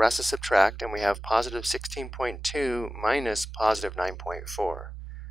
we're asked to subtract and we have positive 16.2 minus positive 9.4.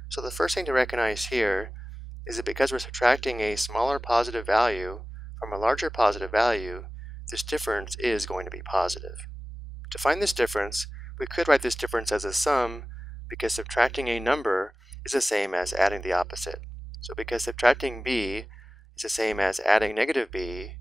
So the first thing to recognize here is that because we're subtracting a smaller positive value from a larger positive value, this difference is going to be positive. To find this difference, we could write this difference as a sum because subtracting a number is the same as adding the opposite. So because subtracting b is the same as adding negative b,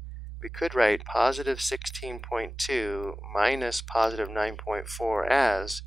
we could write positive 16.2 minus positive 9.4 as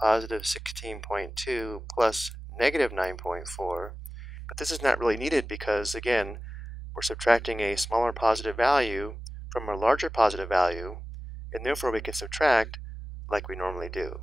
positive 16.2 plus negative 9.4. But this is not really needed because, again, we're subtracting a smaller positive value from a larger positive value, and therefore we can subtract like we normally do.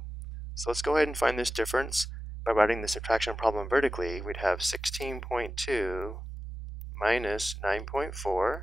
So let's go ahead and find this difference by writing the subtraction problem vertically. We'd have 16.2 minus 9.4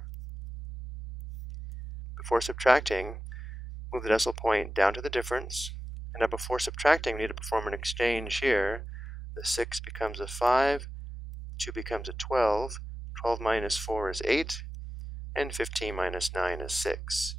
before subtracting, move the decimal point down to the difference. And now before subtracting, we need to perform an exchange here. The 6 becomes a 5, 2 becomes a 12, 12 minus 4 is 8, and 15 minus 9 is 6.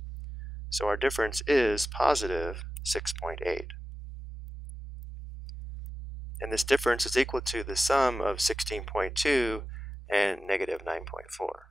So our difference is positive 6.8. And this difference is equal to the sum of 16.2 and negative 9.4.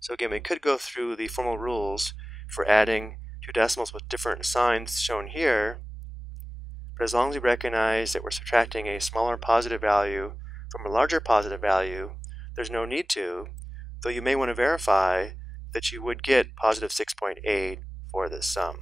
So again, we could go through the formal rules for adding two decimals with different signs shown here, but as long as we recognize that we're subtracting a smaller positive value from a larger positive value, there's no need to, though you may want to verify that you would get positive 6.8 for this sum.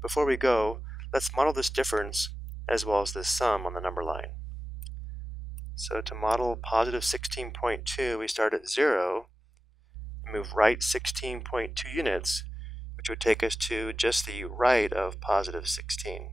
Before we go, let's model this difference as well as this sum on the number line. So to model positive 16.2, we start at 0, move right 16.2 units, which would take us to just the right of positive 16.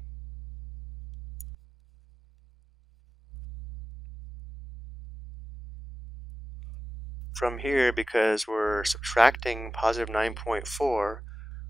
From here, because we're subtracting positive 9.4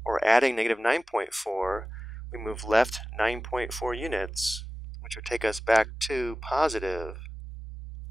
or adding negative 9.4, we move left 9.4 units, which would take us back to positive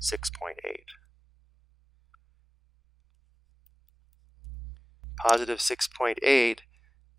6.8. Positive 6.8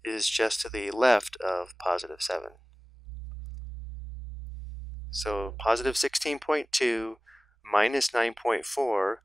is just to the left of positive 7. So positive 16.2 minus 9.4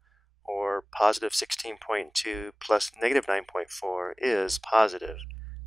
or positive 16.2 plus negative 9.4 is positive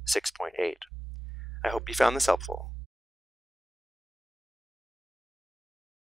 6.8. I hope you found this helpful.